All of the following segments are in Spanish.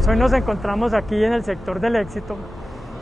Pues hoy nos encontramos aquí en el sector del éxito,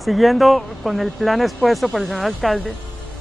siguiendo con el plan expuesto por el señor alcalde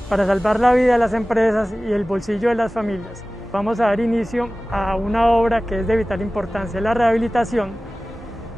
para salvar la vida de las empresas y el bolsillo de las familias. Vamos a dar inicio a una obra que es de vital importancia, la rehabilitación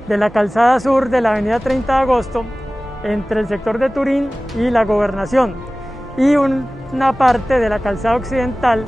de la calzada sur de la avenida 30 de agosto entre el sector de Turín y la gobernación y una parte de la calzada occidental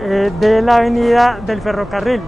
eh, de la avenida del ferrocarril.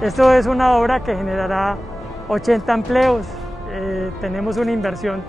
Esto es una obra que generará 80 empleos, eh, tenemos una inversión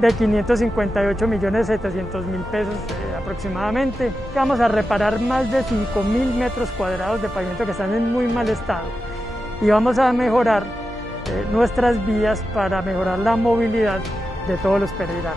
de 558 millones 700 mil pesos eh, aproximadamente. Vamos a reparar más de 5 mil metros cuadrados de pavimento que están en muy mal estado y vamos a mejorar eh, nuestras vías para mejorar la movilidad de todos los peregrinos.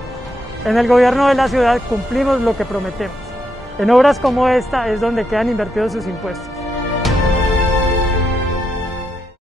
En el gobierno de la ciudad cumplimos lo que prometemos. En obras como esta es donde quedan invertidos sus impuestos.